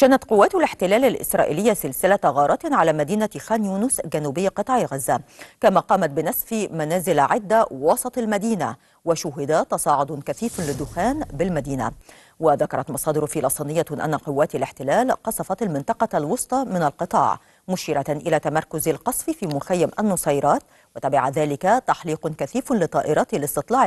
شنت قوات الاحتلال الإسرائيلية سلسلة غارات على مدينة خان يونس جنوبي قطاع غزة كما قامت بنسف منازل عدة وسط المدينة وشهد تصاعد كثيف للدخان بالمدينة. وذكرت مصادر فلسطينية أن قوات الاحتلال قصفت المنطقة الوسطى من القطاع. مشيرة إلى تمركز القصف في مخيم النصيرات وتبع ذلك تحليق كثيف لطائرات الاستطلاع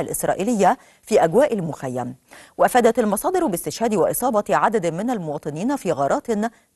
الإسرائيلية في أجواء المخيم. وأفادت المصادر باستشهاد وإصابة عدد من المواطنين في غارات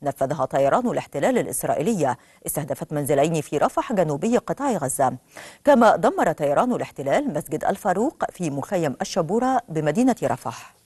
نفذها طيران الاحتلال الإسرائيلية. استهدفت منزلين في رفح جنوبي قطاع غزة. كما دمر طيران الاحتلال مسجد الفاروق في مخيم الشبورة بمدينة رفح.